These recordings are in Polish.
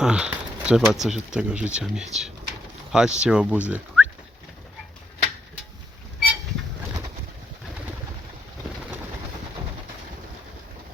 Ach, trzeba coś od tego życia mieć. Chodźcie obuzy.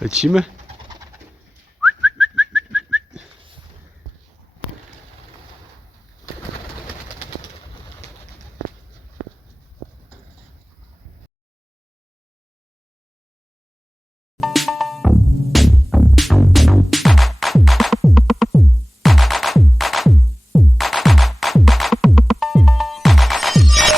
Lecimy?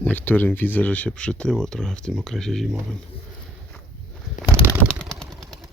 Niektórym widzę, że się przytyło trochę w tym okresie zimowym.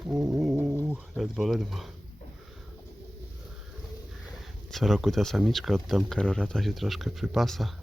Uuu, ledwo, ledwo. Co roku ta samiczka od tam karorata się troszkę przypasa.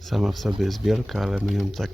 Sama w sobie jest wielka, ale my ją tak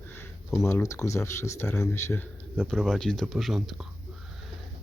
pomalutku zawsze staramy się zaprowadzić do porządku.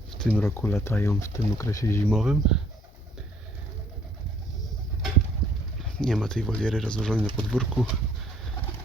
W tym roku latają w tym okresie zimowym. Nie ma tej woliery rozłożonej na podwórku.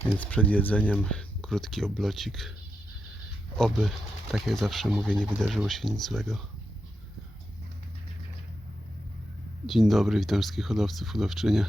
Więc przed jedzeniem krótki oblocik. Oby, tak jak zawsze mówię, nie wydarzyło się nic złego. Dzień dobry, witam wszystkich hodowców, hodowczynie.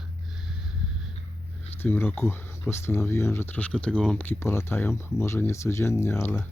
W tym roku postanowiłem, że troszkę te gołąbki polatają. Może nie codziennie, ale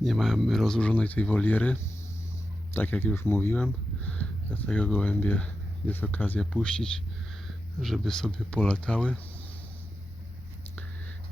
nie mamy rozłożonej tej woliery. Tak jak już mówiłem. Dlatego gołębie jest okazja puścić, żeby sobie polatały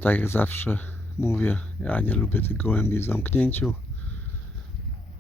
tak jak zawsze mówię, ja nie lubię tych gołębi w zamknięciu.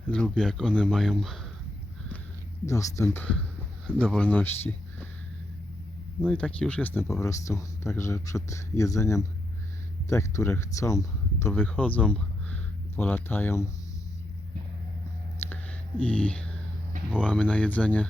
Lubię jak one mają dostęp do wolności. No i taki już jestem po prostu. Także przed jedzeniem te, które chcą, to wychodzą, polatają i wołamy na jedzenie.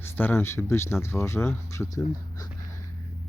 Staram się być na dworze przy tym,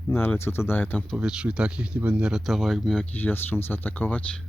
no ale co to daje tam w powietrzu i tak ich nie będę ratował, jakby miał jakiś jastrząb zaatakować.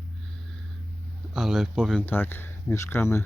Ale powiem tak, mieszkamy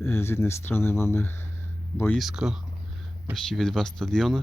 y, z jednej strony mamy boisko, właściwie dwa stadiony.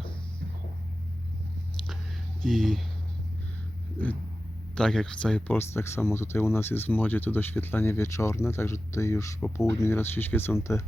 I y, tak jak w całej Polsce, tak samo tutaj u nas jest w modzie to doświetlanie wieczorne, także tutaj już po południu nieraz się świecą te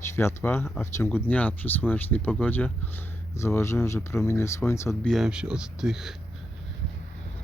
światła, a w ciągu dnia przy słonecznej pogodzie zauważyłem, że promienie słońca odbijają się od tych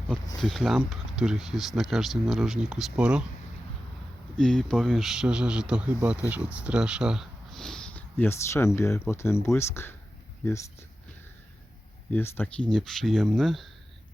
od tych lamp, których jest na każdym narożniku sporo. I powiem szczerze, że to chyba też odstrasza jastrzębie, bo ten błysk jest, jest taki nieprzyjemny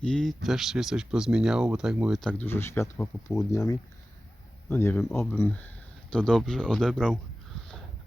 i też się coś pozmieniało, bo tak jak mówię, tak dużo światła popołudniami. No nie wiem, obym to dobrze odebrał,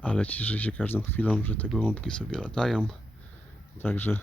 ale cieszę się każdą chwilą, że te gołąbki sobie latają. Także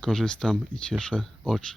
korzystam i cieszę oczy.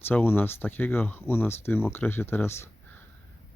Co u nas takiego? U nas w tym okresie teraz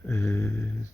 yy,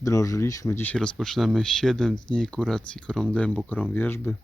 wdrożyliśmy. Dzisiaj rozpoczynamy 7 dni kuracji korą dębu, korą wierzby.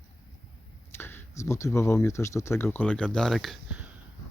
Zmotywował mnie też do tego kolega Darek,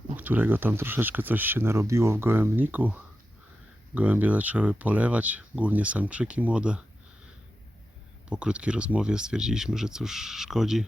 u którego tam troszeczkę coś się narobiło w gołębniku. Gołębie zaczęły polewać, głównie samczyki młode. Po krótkiej rozmowie stwierdziliśmy, że cóż szkodzi.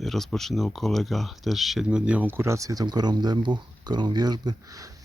Rozpoczynał kolega też siedmiodniową kurację tą korą dębu, korą wierzby.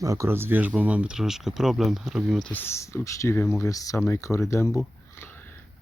My akurat z wierzbą mamy troszeczkę problem. Robimy to z, uczciwie, mówię, z samej kory dębu.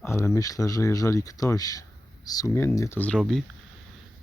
Ale myślę, że jeżeli ktoś sumiennie to zrobi,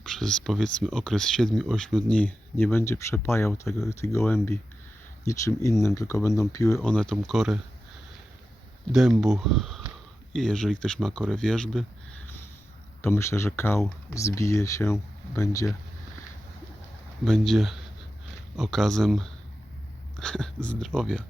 przez powiedzmy okres 7-8 dni nie będzie przepajał tego, tych gołębi niczym innym, tylko będą piły one tą korę dębu i jeżeli ktoś ma korę wierzby, to myślę, że kał zbije się, będzie, będzie okazem zdrowia.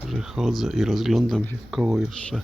Także chodzę i rozglądam się w koło jeszcze.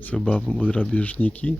Z obawą o drapieżniki.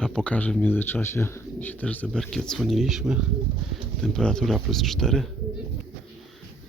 A pokażę w międzyczasie. Dzisiaj też zeberki odsłoniliśmy. Temperatura plus 4.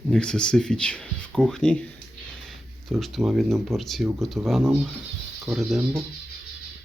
Nie chcę syfić w kuchni. To już tu mam jedną porcję ugotowaną. Korę dębu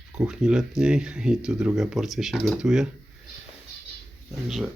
w kuchni letniej. I tu druga porcja się gotuje. Także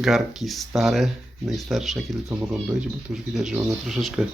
garki stare, najstarsze jakie tylko mogą być, bo tu już widać, że one troszeczkę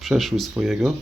przeszły swojego.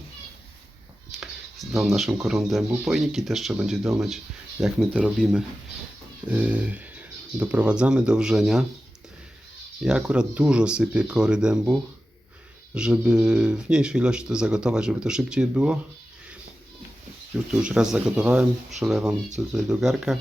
Zdam naszą korą dębu. Pojniki też trzeba będzie domyć, jak my to robimy. Yy, doprowadzamy do wrzenia. Ja akurat dużo sypię kory dębu, żeby w mniejszej ilości to zagotować, żeby to szybciej było. Już to już raz zagotowałem, przelewam tutaj do garka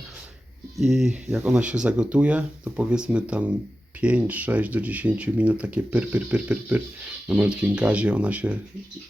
i jak ona się zagotuje, to powiedzmy tam 5, 6 do 10 minut takie pyr, pyr, pyr, pyr, pyr. Na malutkim gazie ona się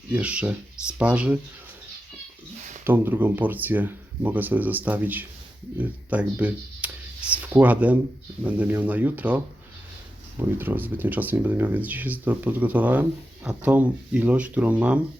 jeszcze sparzy. Tą drugą porcję mogę sobie zostawić y, tak jakby z wkładem. Będę miał na jutro, bo jutro zbytnio czasu nie będę miał, więc dzisiaj to podgotowałem. A tą ilość, którą mam,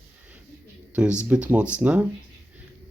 to jest zbyt mocne,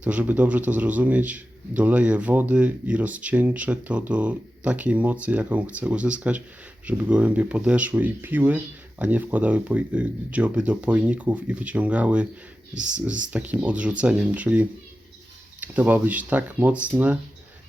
to żeby dobrze to zrozumieć, doleję wody i rozcieńczę to do takiej mocy, jaką chcę uzyskać, żeby gołębie podeszły i piły, a nie wkładały y, dzioby do pojników i wyciągały z, z takim odrzuceniem, czyli to ma być tak mocne,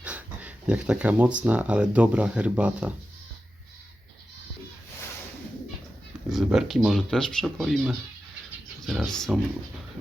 jak taka mocna, ale dobra herbata. Zyberki może też przepoimy. Teraz są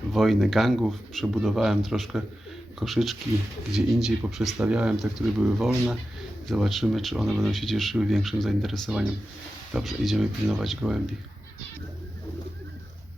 wojny gangów. Przebudowałem troszkę koszyczki gdzie indziej, poprzestawiałem te, które były wolne. Zobaczymy, czy one będą się cieszyły większym zainteresowaniem. Dobrze, idziemy pilnować gołębi.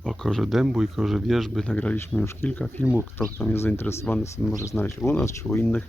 O korze dębu i korze wierzby nagraliśmy już kilka filmów. Kto tam jest zainteresowany, sobie może znaleźć u nas czy u innych.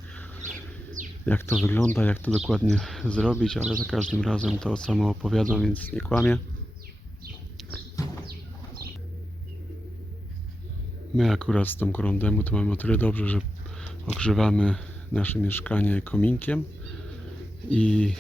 Jak to wygląda, jak to dokładnie zrobić, ale za każdym razem to samo opowiadam, więc nie kłamię. My akurat z tą korą to mamy o tyle dobrze, że ogrzewamy nasze mieszkanie kominkiem i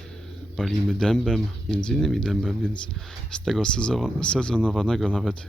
palimy dębem, między innymi dębem, więc z tego sezo- sezonowanego nawet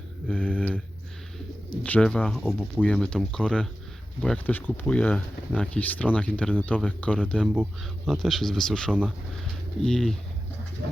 yy, drzewa obupujemy tą korę, bo jak ktoś kupuje na jakichś stronach internetowych korę dębu, ona też jest wysuszona i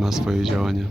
ma swoje działanie.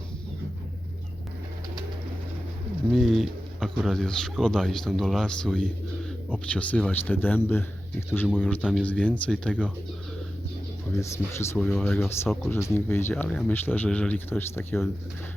Mi akurat jest szkoda iść tam do lasu i obciosywać te dęby. Niektórzy mówią, że tam jest więcej tego powiedzmy przysłowiowego soku, że z nich wyjdzie, ale ja myślę, że jeżeli ktoś z takiego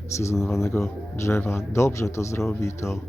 sezonowanego drzewa dobrze to zrobi, to,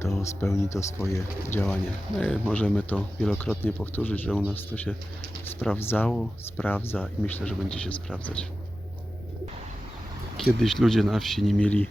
to spełni to swoje działanie. My możemy to wielokrotnie powtórzyć, że u nas to się sprawdzało, sprawdza i myślę, że będzie się sprawdzać. Kiedyś ludzie na wsi nie mieli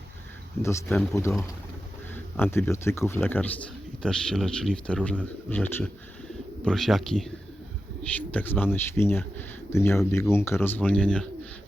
dostępu do antybiotyków, lekarstw i też się leczyli w te różne rzeczy. Prosiaki, tak zwane świnie, gdy miały biegunkę, rozwolnienie,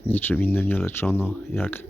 niczym innym nie leczono jak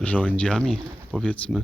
żołędziami, powiedzmy,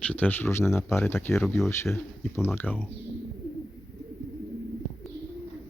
czy też różne napary takie robiło się i pomagało.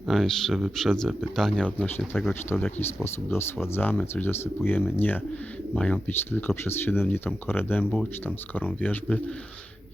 A jeszcze wyprzedzę pytania odnośnie tego, czy to w jakiś sposób dosładzamy, coś dosypujemy. Nie. Mają pić tylko przez 7 dni tą korę dębu, czy tam skorą wierzby.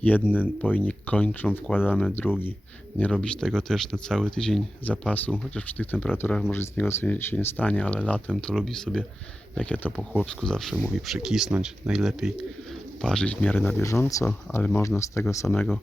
Jeden pojnik kończą, wkładamy drugi. Nie robić tego też na cały tydzień zapasu, chociaż przy tych temperaturach może z niego się nie stanie, ale latem to lubi sobie, jak ja to po chłopsku zawsze mówi, przykisnąć. Najlepiej parzyć w miarę na bieżąco, ale można z tego samego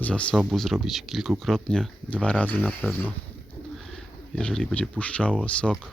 zasobu zrobić kilkukrotnie, dwa razy na pewno jeżeli będzie puszczało sok,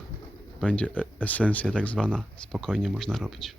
będzie e- esencja tak zwana, spokojnie można robić.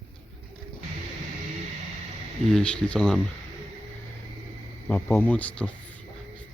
I jeśli to nam ma pomóc, to w,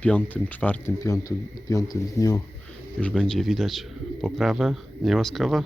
piątym, czwartym, piątym, piątym dniu już będzie widać poprawę, niełaskawa,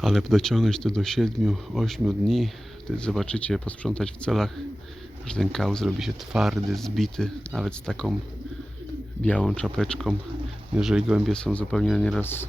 ale dociągnąć to do 7-8 dni, wtedy zobaczycie, posprzątać w celach, że ten kał zrobi się twardy, zbity, nawet z taką białą czapeczką. Jeżeli gołębie są zupełnie nieraz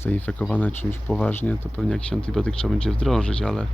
zainfekowane czymś poważnie, to pewnie jakiś antybiotyk trzeba będzie wdrożyć, ale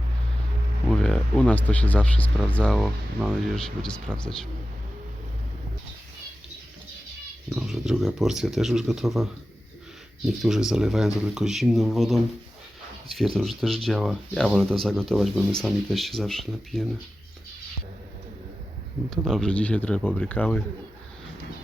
mówię, u nas to się zawsze sprawdzało. Mam nadzieję, że się będzie sprawdzać. Dobrze, druga porcja też już gotowa. Niektórzy zalewają to tylko zimną wodą i twierdzą, że też działa. Ja wolę to zagotować, bo my sami też się zawsze napijemy. No to dobrze, dzisiaj trochę pobrykały.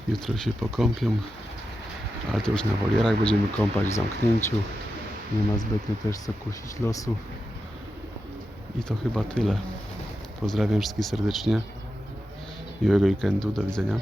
Jutro się pokąpią, ale to już na wolierach będziemy kąpać w zamknięciu. Nie ma zbytnio też co kusić losu. I to chyba tyle. Pozdrawiam wszystkich serdecznie. Miłego weekendu, do widzenia.